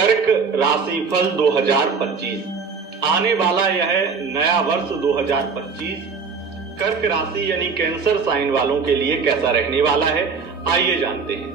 कर्क राशि फल 2025 आने वाला यह नया वर्ष 2025 कर्क राशि यानी कैंसर साइन वालों के लिए कैसा रहने वाला है, आइए जानते हैं।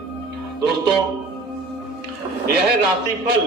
दोस्तों, यह राशि फल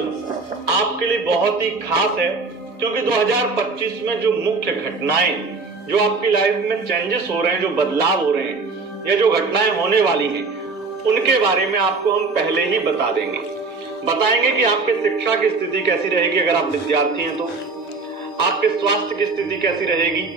आपके लिए बहुत ही खास है, क्योंकि 2025 में जो मुख्य घटनाएँ, जो आपकी लाइफ में चेंजेस हो रहे हैं, जो बदलाव हो रहे हैं, या जो घटनाएँ होने वाली हैं, उनके बारे में आपको हम पहले ही बता देंगे। बताएँगे कि आपके शिक्षा की स्थिति कैसी रहेगी अगर आप विद्यार्थी हैं तो। आपके स्वास्थ्य की स्थिति कैसी रहेगी?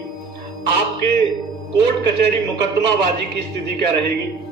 आपके कोर्ट कचहरी मुकदमाबाजी की स्थिति क्या रहेगी?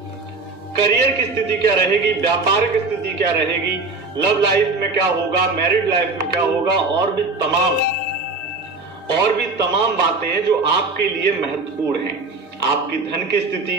करियर की स्थिति क्या रहेगी? व्यापार की स्थिति क्या रहेगी? लव लाइफ में क्या होगा? मैरिड लाइफ में क्या होगा? और भी तमाम, और भी तमाम बातें हैं जो आपके लिए महत्वपूर्ण हैं। आपकी धन की स्थिति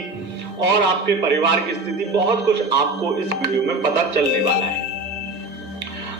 और आपके परिवार की स्थिति, बहुत कुछ आपको इस वीडियो में पता चलने वाला है।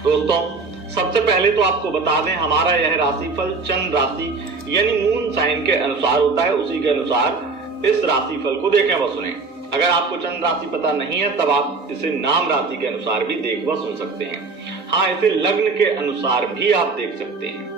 दोस्तों, सबसे पहले तो आपको बता दें, हमारा यह राशिफल चंद्र राशि, यानी मून साइन के अनुसार होता है, उसी के अनुसार इस राशिफल को देखें व सुने। अगर आपको चंद्र राशि पता नहीं है, तब आप इसे नाम राशि के अनुसार भी देख व सुन सकते हैं। हाँ इसे लग्न के अनुसार भी आप देख सकते हैं।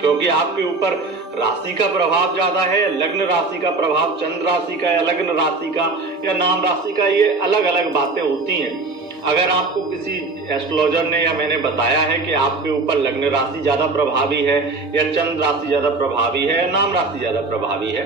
क्योंकि आपके ऊपर राशि का प्रभाव ज़्यादा है, लग्न राशि का प्रभाव चंद्र राशि का या लग्न राशि का या नाम राशि का, ये अलग अलग बातें होती हैं। अगर आपको किसी एस्ट्रोलॉजर ने या मैंने बताया है कि आपके ऊपर लग्न राशि ज़्यादा प्रभावी है, या चंद्र राशि ज़्यादा प्रभावी है, या नाम राशि ज़्यादा प्रभावी है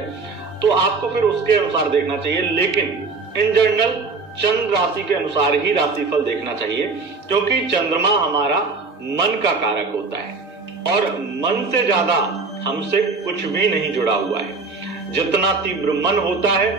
तो आपको फिर उसके अनुसार देखना चाहिए। लेकिन इन जनरल चंद्र राशि के अनुसार ही राशिफल देखना चाहिए, क्योंकि चंद्रमा हमारा मन का कारक होता है। और मन से ज़्यादा हमसे कुछ भी नहीं जुड़ा हुआ है। जितना तीव्र मन होता है,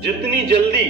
जितनी जल्दी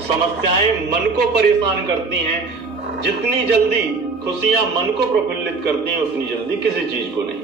समस्याएँ मन को परेशान करती हैं। जितनी जल्दी खुशियाँ मन को प्रफुल्लित करती हैं, उतनी जल्दी किसी चीज़ को नहीं।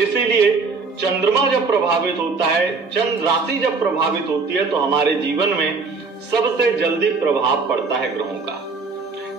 इसीलिए चंद्रमा जब प्रभावित होता है, चंद्र राशि जब प्रभावित होती है तो हमारे जीवन में सबसे जल्दी प्रभाव पड़ता है ग्रहों का।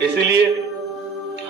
इसीलिए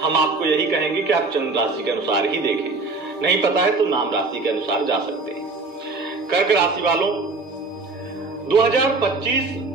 हम आपको यही कहेंगे कि आप चंद्र राशि के अनुसार ही देखें। नहीं पता है तो नाम राशि के अनुसार जा सकते हैं। कर्क राशि वालों 2025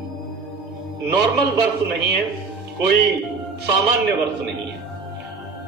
नॉर्मल वर्ष नहीं है, कोई सामान्य वर्ष नहीं है।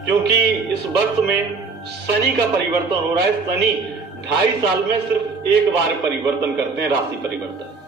क्योंकि इस वर्ष में शनि का परिवर्तन हो रहा है। शनि ढाई साल में सिर्फ़ एक बार परिवर्तन करते हैं, राशि परिवर्तन।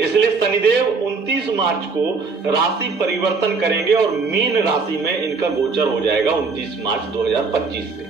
इसलिए शनिदेव 29 मार्च को राशि परिवर्तन करेंगे और मीन राशि में इनका गोचर हो जाएगा 29 मार्च 2025 से।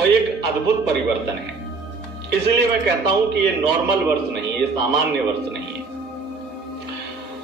और एक अद्भुत परिवर्तन है। इसलिए मैं कहता हूँ कि ये नॉर्मल वर्ष नहीं है, ये सामान्य वर्ष नहीं है।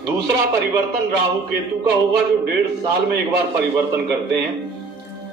दूसरा परिवर्तन राहु केतु का होगा, जो डेढ़ साल में एक बार परिवर्तन करते हैं।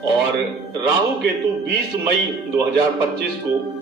और राहु केतु 20 मई 2025 को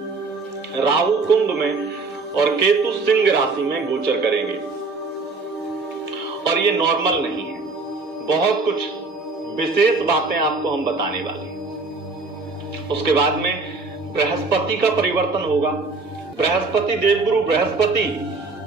राहु कुंभ में और केतु सिंह राशि में गोचर करेंगे। और ये नॉर्मल नहीं है। बहुत कुछ विशेष बातें आपको हम बताने वाले हैं। उसके बाद में बृहस्पति का परिवर्तन होगा। बृहस्पति देवगुरु बृहस्पति,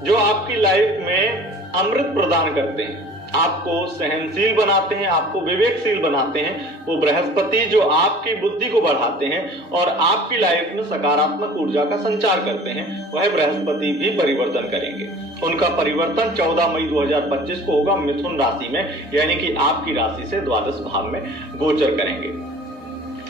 जो आपकी लाइफ में अमृत प्रदान करते हैं। आपको सहनशील बनाते हैं, आपको विवेकशील बनाते हैं। वो बृहस्पति जो आपकी बुद्धि को बढ़ाते हैं और आपकी लाइफ में सकारात्मक ऊर्जा का संचार करते हैं, वह बृहस्पति भी परिवर्तन करेंगे। उनका परिवर्तन 14 मई 2025 को होगा मिथुन राशि में, यानी कि आपकी राशि से द्वादश भाव में गोचर करेंगे।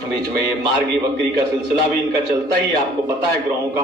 बीच में ये मार्गी वक्री का सिलसिला भी इनका चलता ही, आपको पता है ग्रहों का।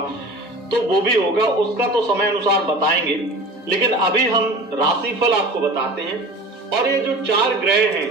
तो वो भी होगा, उसका तो समय अनुसार बताएँगे। लेकिन अभी हम राशिफल आपको बताते हैं। और ये जो चार ग्रह हैं,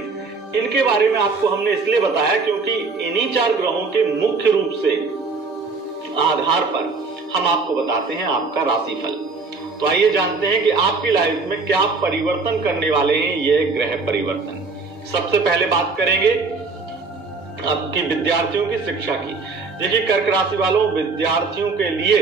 इनके बारे में आपको हमने इसलिए बताया क्योंकि इन्हीं चार ग्रहों के मुख्य रूप से आधार पर हम आपको बताते हैं आपका राशिफल। तो आइए जानते हैं कि आपकी लाइफ में क्या परिवर्तन करने वाले हैं ये ग्रह परिवर्तन। सबसे पहले बात करेंगे आपकी विद्यार्थियों की शिक्षा की। देखिए, कर्क राशि वालों, विद्यार्थियों के लिए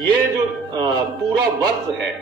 ये जो पूरा वर्ष है,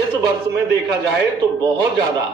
इस वर्ष में देखा जाए तो बहुत ज़्यादा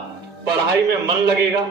पढ़ाई में मन लगेगा।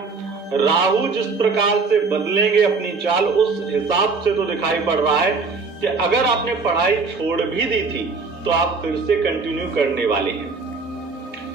राहु जिस प्रकार से बदलेंगे अपनी चाल, उस हिसाब से तो दिखाई पड़ रहा है कि अगर आपने पढ़ाई छोड़ भी दी थी तो आप फिर से कंटिन्यू करने वाले हैं,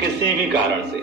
किसी भी कारण से।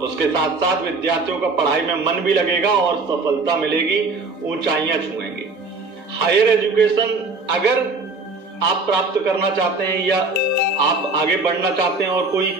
उसके साथ साथ विद्यार्थियों का पढ़ाई में मन भी लगेगा और सफलता मिलेगी, ऊंचाइयाँ छुएँगे। हायर एजुकेशन अगर आप प्राप्त करना चाहते हैं या आप आगे बढ़ना चाहते हैं और कोई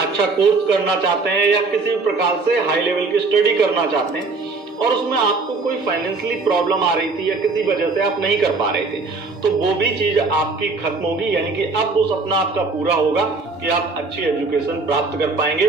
अच्छा कोर्स करना चाहते हैं या किसी भी प्रकार से हाई लेवल की स्टडी करना चाहते हैं और उसमें आपको कोई फाइनेंशियली प्रॉब्लम आ रही थी या किसी वजह से आप नहीं कर पा रहे थे तो वो भी चीज़ आपकी खत्म होगी, यानी कि अब वो सपना आपका पूरा होगा कि आप अच्छी एजुकेशन प्राप्त कर पाएँगे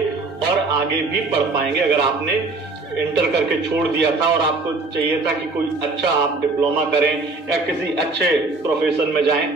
और आगे भी पढ़ पाएँगे। अगर आपने इंटर करके छोड़ दिया था और आपको चाहिए था कि कोई अच्छा आप डिप्लोमा करें या किसी अच्छे प्रोफेशन में जाएँ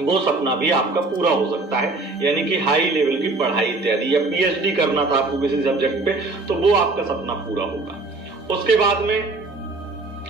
वो सपना भी आपका पूरा हो सकता है, यानी कि हाई लेवल की पढ़ाई इत्यादि, या पीएचडी करना था आपको किसी सब्जेक्ट पे तो वो आपका सपना पूरा होगा। उसके बाद में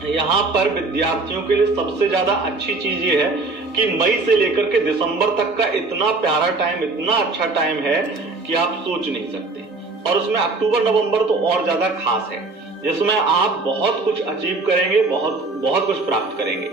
यहाँ पर विद्यार्थियों के लिए सबसे ज़्यादा अच्छी चीज़ ये है कि मई से लेकर के दिसंबर तक का इतना प्यारा टाइम इतना अच्छा टाइम है कि आप सोच नहीं सकते। और उसमें अक्टूबर, नवंबर तो और ज़्यादा खास है, जिसमें आप बहुत कुछ अचीव करेंगे, बहुत बहुत कुछ प्राप्त करेंगे।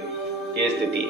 ये स्थिति।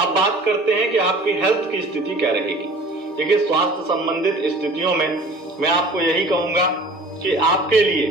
अब बात करते हैं कि आपकी हेल्थ की स्थिति क्या रहेगी। देखिए, स्वास्थ्य संबंधित स्थितियों में मैं आपको यही कहूँगा कि आपके लिए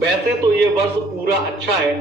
वैसे तो ये वर्ष पूरा अच्छा है,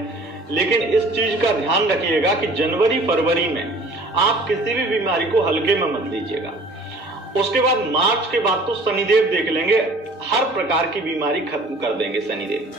लेकिन इस चीज़ का ध्यान रखिएगा कि जनवरी, फरवरी में आप किसी भी बीमारी को हल्के में मत लीजिएगा। उसके बाद मार्च के बाद तो शनिदेव देख लेंगे, हर प्रकार की बीमारी खत्म कर देंगे शनिदेव।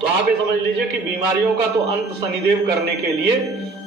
तो आप ये समझ लीजिए कि बीमारियों का तो अंत शनिदेव करने के लिए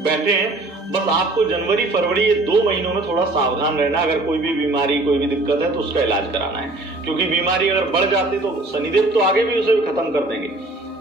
बैठे हैं। बस आपको जनवरी, फरवरी ये दो महीनों में थोड़ा सावधान रहना अगर कोई भी बीमारी, कोई भी दिक्कत है तो उसका इलाज कराना है। क्योंकि बीमारी अगर बढ़ जाती तो शनिदेव तो आगे भी उसे भी खत्म कर देंगे।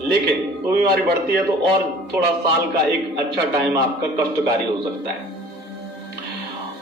लेकिन वो बीमारी बढ़ती है तो और थोड़ा साल का एक अच्छा टाइम आपका कष्टकारी हो सकता है।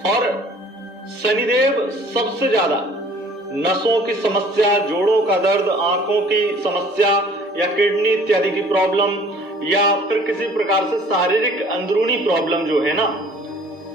और शनिदेव सबसे ज़्यादा नसों की समस्या, जोड़ों का दर्द, आँखों की समस्या या किडनी इत्यादि की प्रॉब्लम या फिर किसी प्रकार से शारीरिक अंदरूनी प्रॉब्लम जो है ना,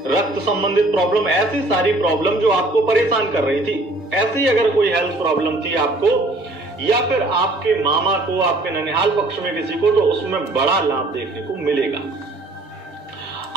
रक्त संबंधित प्रॉब्लम ऐसी सारी प्रॉब्लम जो आपको परेशान कर रही थी, ऐसी अगर कोई हेल्थ प्रॉब्लम थी आपको, या फिर आपके मामा को, आपके ननिहाल पक्ष में किसी को तो उसमें बड़ा लाभ देखने को मिलेगा।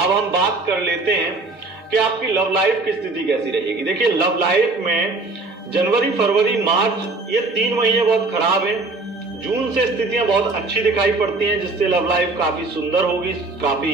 अब हम बात कर लेते हैं कि आपकी लव लाइफ की स्थिति कैसी रहेगी। देखिए लव लाइफ में जनवरी, फरवरी, मार्च, ये तीन महीने बहुत खराब हैं। जून से स्थितियाँ बहुत अच्छी दिखाई पड़ती हैं, जिससे लव लाइफ काफ़ी सुंदर होगी, काफ़ी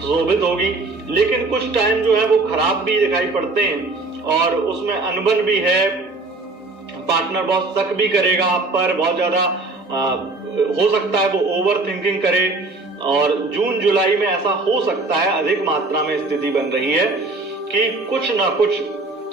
शोभित होगी। लेकिन कुछ टाइम जो है, वो खराब भी दिखाई पड़ते हैं और उसमें अनबन भी है। पार्टनर बहुत शक भी करेगा, आप पर बहुत ज़्यादा हो सकता है वो ओवर थिंकिंग करे। और जून, जुलाई में ऐसा हो सकता है, अधिक मात्रा में स्थिति बन रही है कि कुछ ना कुछ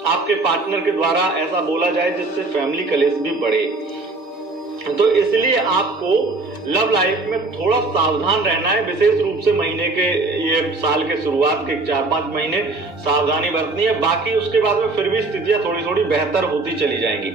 आपके पार्टनर के द्वारा ऐसा बोला जाए, जिससे फैमिली कलेश भी बढ़े। तो इसलिए आपको लव लाइफ में थोड़ा सावधान रहना है, विशेष रूप से महीने के, ये साल के शुरुआत के चार पाँच महीने सावधानी बरतनी है। बाकी उसके बाद में फिर भी स्थितियाँ थोड़ी थोड़ी बेहतर होती चली जाएँगी।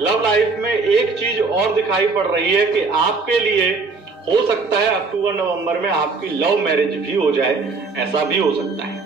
लव लाइफ में एक चीज़ और दिखाई पड़ रही है कि आपके लिए हो सकता है अक्टूबर, नवंबर में आपकी लव मैरिज भी हो जाए, ऐसा भी हो सकता है।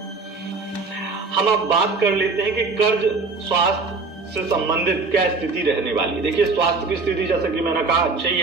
हम अब बात कर लेते हैं कि कर्ज, स्वास्थ्य से संबंधित क्या स्थिति रहने वाली है? देखिए, स्वास्थ्य की स्थिति, जैसा कि मैंने कहा, अच्छी ही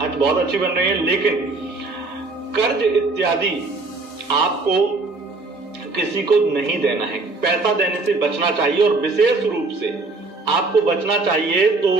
आज बहुत अच्छी बन रही है, लेकिन कर्ज इत्यादि आपको किसी को नहीं देना है। पैसा देने से बचना चाहिए और विशेष रूप से आपको बचना चाहिए तो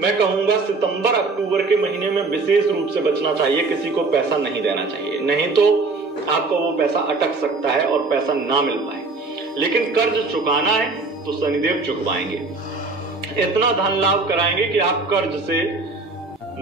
मैं कहूँगा, सितंबर, अक्टूबर के महीने में विशेष रूप से बचना चाहिए, किसी को पैसा नहीं देना चाहिए। नहीं तो आपको वो पैसा अटक सकता है और पैसा ना मिल पाए। लेकिन कर्ज चुकाना है तो शनिदेव चुकवाएँगे। इतना धन लाभ कराएँगे कि आप कर्ज से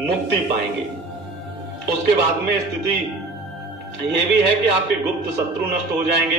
मुक्ति पाएँगे। उसके बाद में स्थिति यह भी है कि आपके गुप्त शत्रु नष्ट हो जाएँगे,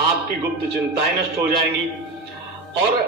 आपकी गुप्त चिंताएँ नष्ट हो जाएँगी, और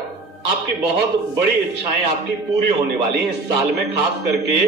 आपकी बहुत बड़ी इच्छाएँ आपकी पूरी होने वाली हैं। इस साल में खास करके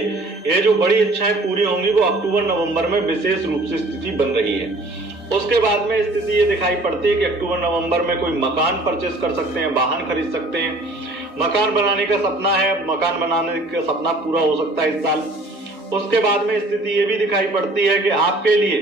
ये जो बड़ी इच्छाएँ पूरी होंगी, वो अक्टूबर, नवंबर में विशेष रूप से स्थिति बन रही है। उसके बाद में स्थिति ये दिखाई पड़ती है कि अक्टूबर, नवंबर में कोई मकान परचेस कर सकते हैं, वाहन खरीद सकते हैं। मकान बनाने का सपना है, मकान बनाने का सपना पूरा हो सकता है इस साल। उसके बाद में स्थिति ये भी दिखाई पड़ती है कि आपके लिए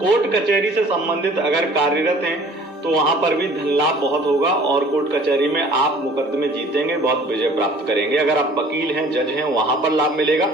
कोर्ट कचहरी से संबंधित अगर कार्यरत हैं तो वहाँ पर भी धन लाभ बहुत होगा और कोर्ट कचहरी में आप मुकदमे जीतेंगे, बहुत विजय प्राप्त करेंगे। अगर आप वकील हैं, जज हैं, वहाँ पर लाभ मिलेगा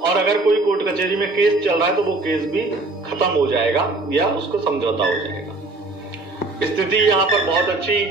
और अगर कोई कोर्ट कचहरी में केस चल रहा है तो वो केस भी खत्म हो जाएगा या उसको समझौता हो जाएगा। स्थिति यहाँ पर बहुत अच्छी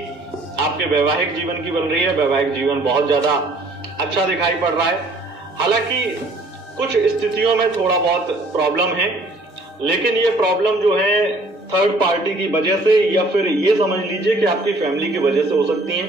आपके वैवाहिक जीवन की बन रही है। वैवाहिक जीवन बहुत ज़्यादा अच्छा दिखाई पड़ रहा है। हालाँकि कुछ स्थितियों में थोड़ा बहुत प्रॉब्लम है, लेकिन ये प्रॉब्लम जो है थर्ड पार्टी की वजह से या फिर ये समझ लीजिए कि आपकी फैमिली की वजह से हो सकती है।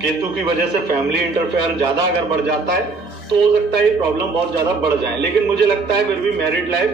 केतु की वजह से फैमिली इंटरफेयर ज़्यादा अगर बढ़ जाता है तो हो सकता है ये प्रॉब्लम बहुत ज़्यादा बढ़ जाए। लेकिन मुझे लगता है फिर भी मैरिड लाइफ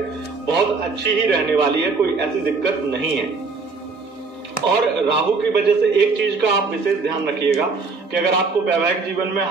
बहुत अच्छी ही रहने वाली है, कोई ऐसी दिक्कत नहीं है। और राहु की वजह से एक चीज़ का आप विशेष ध्यान रखिएगा कि अगर आपको वैवाहिक जीवन में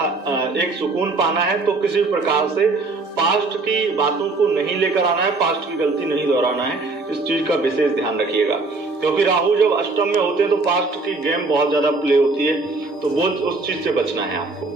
एक सुकून पाना है तो किसी प्रकार से पास्ट की बातों को नहीं लेकर आना है पास्ट की गलती नहीं दोहराना है। इस चीज़ का विशेष ध्यान रखिएगा। क्योंकि राहु जब अष्टम में होते हैं तो पास्ट की गेम बहुत ज़्यादा प्ले होती है। तो वो उस चीज़ से बचना है आपको।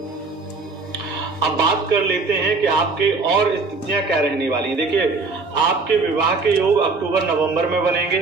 अब बात कर लेते हैं कि आपके और स्थितियाँ क्या रहने वाली हैं। देखिए, आपके विवाह के योग अक्टूबर, नवंबर में बनेंगे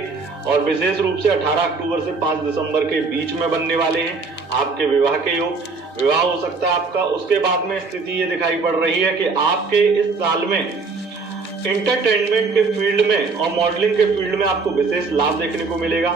और विशेष रूप से 18 अक्टूबर से 5 दिसंबर के बीच में बनने वाले हैं आपके विवाह के योग। विवाह हो सकता है आपका, उसके बाद में स्थिति ये दिखाई पड़ रही है कि आपके इस साल में इंटरटेनमेंट के फ़ील्ड में और मॉडलिंग के फ़ील्ड में आपको विशेष लाभ देखने को मिलेगा।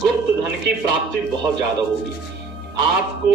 गुप्त धन की प्राप्ति बहुत ज़्यादा होगी। आपको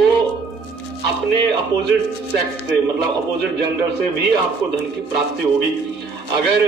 अपने अपोजिट सेक्स से मतलब अपोजिट जेंडर से भी आपको धन की प्राप्ति होगी। अगर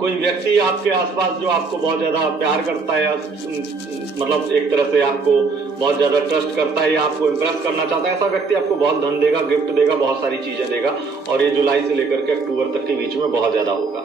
कोई व्यक्ति आपके आसपास जो आपको बहुत ज़्यादा प्यार करता है मतलब एक तरह से आपको बहुत ज़्यादा ट्रस्ट करता है या आपको इम्प्रेस करना चाहता है, ऐसा व्यक्ति आपको बहुत धन देगा गिफ्ट देगा, बहुत सारी चीज़ें देगा और ये जुलाई से लेकर के अक्टूबर तक के बीच में बहुत ज़्यादा होगा।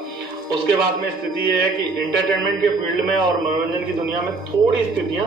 उसके बाद में स्थिति ये है कि इंटरटेनमेंट के फ़ील्ड में और मनोरंजन की दुनिया में थोड़ी स्थितियाँ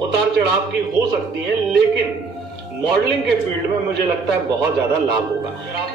उतार चढ़ाव की हो सकती हैं, लेकिन मॉडलिंग के फ़ील्ड में मुझे लगता है बहुत ज़्यादा लाभ होगा।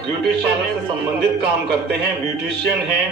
ब्यूटिशियन से संबंधित काम करते हैं ब्यूटिशियन हैं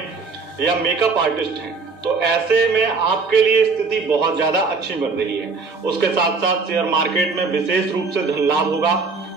या मेकअप आर्टिस्ट हैं तो ऐसे में आपके लिए स्थिति बहुत ज़्यादा अच्छी बन रही है। उसके साथ साथ शेयर मार्केट में विशेष रूप से धन लाभ होगा।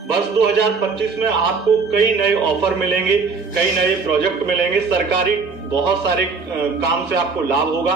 वर्ष 2025 में आपको कई नए ऑफ़र मिलेंगे, कई नए प्रोजेक्ट मिलेंगे। सरकारी बहुत सारे काम से आपको लाभ होगा।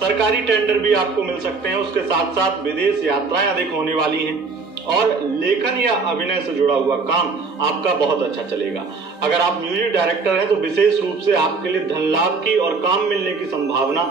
सरकारी टेंडर भी आपको मिल सकते हैं। उसके साथ साथ विदेश यात्राएँ अधिक होने वाली हैं। और लेखन या अभिनय से जुड़ा हुआ काम आपका बहुत अच्छा चलेगा। अगर आप म्यूज़िक डायरेक्टर हैं तो विशेष रूप से आपके लिए धन लाभ की और काम मिलने की संभावना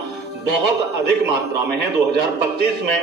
बहुत अधिक मात्रा में है। 2025 में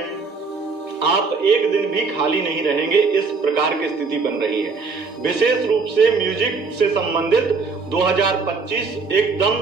आप एक दिन भी खाली नहीं रहेंगे, इस प्रकार की स्थिति बन रही है। विशेष रूप से म्यूज़िक से संबंधित 2025 एकदम,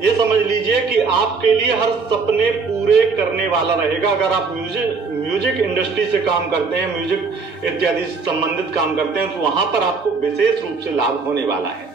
ये समझ लीजिए कि आपके लिए हर सपने पूरे करने वाला रहेगा। अगर आप म्यूज़िक म्यूज़िक इंडस्ट्री से काम करते हैं, म्यूज़िक इत्यादि से संबंधित काम करते हैं तो वहाँ पर आपको विशेष रूप से लाभ होने वाला है।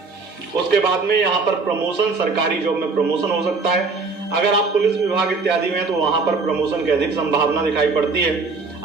उसके बाद में यहाँ पर प्रमोशन, सरकारी जॉब में प्रमोशन हो सकता है। अगर आप पुलिस विभाग इत्यादि में तो वहाँ पर प्रमोशन की अधिक संभावना दिखाई पड़ती है।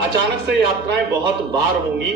अचानक से यात्राएँ बहुत बार होंगी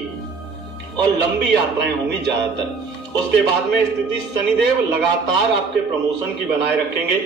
और लंबी यात्राएँ होंगी ज़्यादातर। उसके बाद में स्थिति शनिदेव लगातार आपके प्रमोशन की बनाए रखेंगे।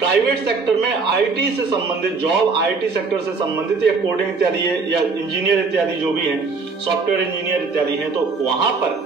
प्राइवेट सेक्टर में आईटी से संबंधित, जॉब आईटी सेक्टर से संबंधित, या कोडिंग इत्यादि, या इंजीनियर इत्यादि जो भी है, सॉफ्टवेयर इंजीनियर इत्यादि है तो वहाँ पर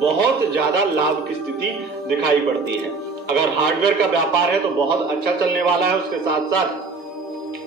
बहुत ज़्यादा लाभ की स्थिति दिखाई पड़ती है। अगर हार्डवेयर का व्यापार है तो बहुत अच्छा चलने वाला है उसके साथ साथ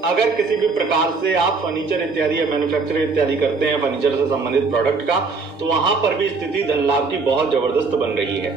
अगर किसी भी प्रकार से आप फर्नीचर इत्यादि, या मैन्युफैक्चर इत्यादि करते हैं, फर्नीचर से संबंधित प्रोडक्ट का तो वहाँ पर भी स्थिति धन लाभ की बहुत ज़बरदस्त बन रही है।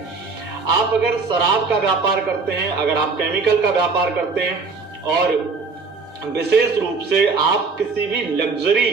आप अगर शराब का व्यापार करते हैं, अगर आप केमिकल का व्यापार करते हैं, और विशेष रूप से आप किसी भी लग्जरी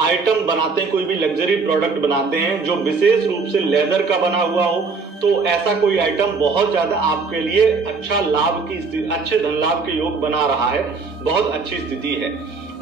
आइटम बनाते हैं, कोई भी लग्जरी प्रोडक्ट बनाते हैं, जो विशेष रूप से लेदर का बना हुआ हो तो ऐसा कोई आइटम बहुत ज़्यादा आपके लिए अच्छा लाभ की अच्छे धन लाभ के योग बना रहा है, बहुत अच्छी स्थिति है।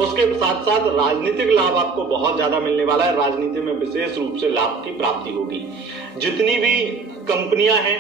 उसके साथ साथ राजनीतिक लाभ आपको बहुत ज़्यादा मिलने वाला है। राजनीति में विशेष रूप से लाभ की प्राप्ति होगी। जितनी भी कंपनियाँ हैं,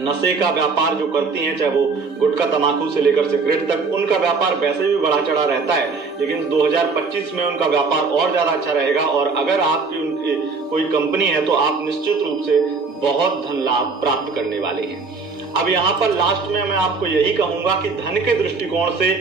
नशे का व्यापार जो करती हैं, चाहे वो गुटखा तमाकू से लेकर सिगरेट तक, उनका व्यापार वैसे भी बढ़ा चढ़ा रहता है, लेकिन 2025 में उनका व्यापार और ज़्यादा अच्छा रहेगा और अगर आपकी उनकी कोई कंपनी है तो आप निश्चित रूप से बहुत धन लाभ प्राप्त करने वाले हैं। अब यहाँ पर लास्ट में मैं आपको यही कहूँगा कि धन के दृष्टिकोण से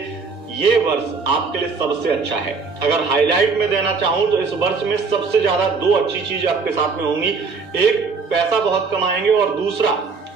ये वर्ष आपके लिए सबसे अच्छा है। अगर हाईलाइट में देना चाहूँ तो इस वर्ष में सबसे ज़्यादा दो अच्छी चीज़ आपके साथ में होंगी। एक, पैसा बहुत कमाएँगे और दूसरा,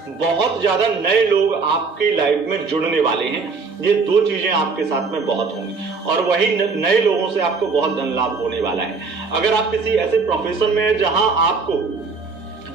बहुत ज़्यादा नए लोग आपकी लाइफ में जुड़ने वाले हैं। ये दो चीज़ें आपके साथ में बहुत होंगी और वही नए लोगों से आपको बहुत धन लाभ होने वाला है। अगर आप किसी ऐसे प्रोफेशन में जहाँ आपको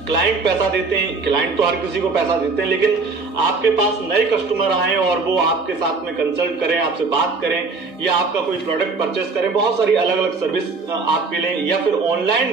क्लाइंट पैसा देते हैं, क्लाइंट तो हर किसी को पैसा देते हैं, लेकिन आपके पास नए कस्टमर आए और वो आपके साथ में कंसल्ट करें, आपसे बात करें, या आपका कोई प्रोडक्ट परचेस करें, बहुत सारी अलग अलग सर्विस आपके लिए, या फिर ऑनलाइन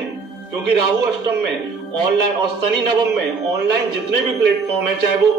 क्योंकि राहु अष्टम में ऑनलाइन और शनि नवम में ऑनलाइन जितने भी प्लेटफॉर्म है, चाहे वो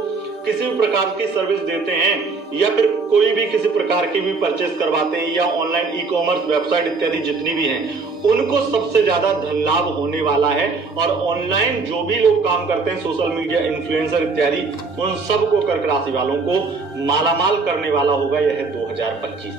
किसी भी प्रकार की सर्विस देते हैं या फिर कोई भी किसी प्रकार की भी परचेस करवाते हैं या ऑनलाइन ई कॉमर्स वेबसाइट इत्यादि जितनी भी हैं, उनको सबसे ज़्यादा धन लाभ होने वाला है और ऑनलाइन जो भी लोग काम करते हैं सोशल मीडिया इन्फ्लुएंसर इत्यादि, उन सबको कर्क राशि वालों को मालामाल करने वाला होगा यह 2025